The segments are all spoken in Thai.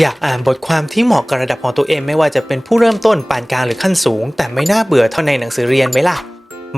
อยากอ่านบทความที่เหมาะกับระดับของตัวเองไม่ว่าจะเป็นผู้เริ่มต้นปานกลางหรือขั้นสูง แต่ไม่น่าเบื่อเท่าในหนังสือเรียนไหมล่ะ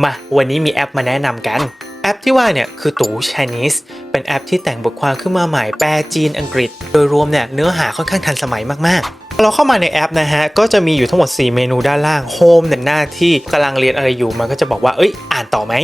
มาวันนี้มีแอปมาแนะนำกัน แอปที่ว่าเนี่ยคือตู Chinese เป็นแอปที่แต่งบทความขึ้นมาใหม่แปลจีนอังกฤษ โดยรวมเนี่ยเนื้อหาค่อนข้างทันสมัยมากๆ เราเข้ามาในแอปนะฮะ ก็จะมีอยู่ทั้งหมด 4 เมนูด้านล่าง Home เนี่ยหน้าที่กำลังเรียนอะไรอยู่ มันก็จะบอกว่า เอ้ย อ่านต่อไหม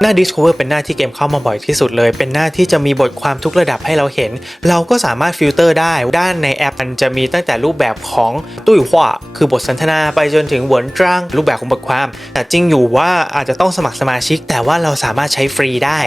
หน้า Discover เป็นหน้าที่เกมเข้ามาบ่อยที่สุดเลย เป็นหน้าที่จะมีบทความทุกระดับให้เราเห็น เราก็สามารถฟิลเตอร์ได้ ด้านในแอปมันจะมีตั้งแต่รูปแบบของตุ้ยหว่าคือบทสนทนาไปจนถึงหวินจางรูปแบบของบทความ แต่จริงอยู่ว่าอาจจะต้องสมัครสมาชิก แต่ว่าเราสามารถใช้ฟรีได้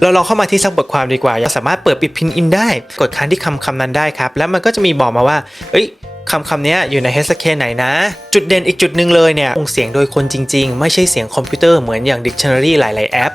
เราลองเข้ามาที่ซักบทความดีกว่าเราสามารถเปิดปิดพินอินได้ กดค้างที่คำคำนั้นได้ครับ แล้วมันก็จะมีบอกมาว่า เอ้ย คำคำนี้อยู่ใน h s k ไหนนะ จุดเด่นอีกจุดหนึ่งเลยเนี่ยองเสียงโดยคนจริง ๆ ไม่ใช่เสียงคอมพิวเตอร์เหมือนอย่าง Dictionary หลาย ๆ แอป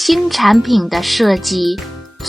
新产品的设计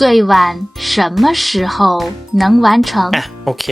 最晚什么时候能完成？ อ่ะโอเค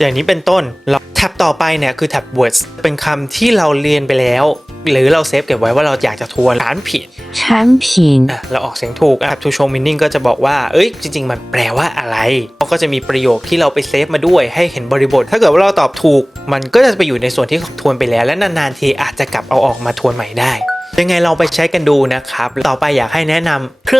อย่างนี้เป็นต้นเราแท็บต่อไปเนี่ยคือแท็บ words เป็นคำที่เราเรียนไปแล้ว หรือเราเซฟเก็บไว้ว่าเราอยากจะทวนอ่านผิด产品อะเราออกเสียงถูกอะ to show meaning ก็จะบอกว่า เอ้ย จริง ๆ มันแปลว่าอะไรเขาก็จะมีประโยคที่เราไปเซฟมาด้วยให้เห็นบริบท ถ้าเกิดว่าเราตอบถูก มันก็จะไปอยู่ในส่วนที่ทวนไปแล้ว และนานๆทีอาจจะกลับเอาออกมาทวนใหม่ได้ ยังไงลองไปใช้กันดูนะครับ ต่อไปอยากให้แนะนำเครื่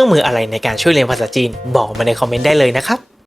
องมืออะไรในการช่วยเรียนภาษาจีน บอกมาในคอมเมนต์ได้เลยนะครับ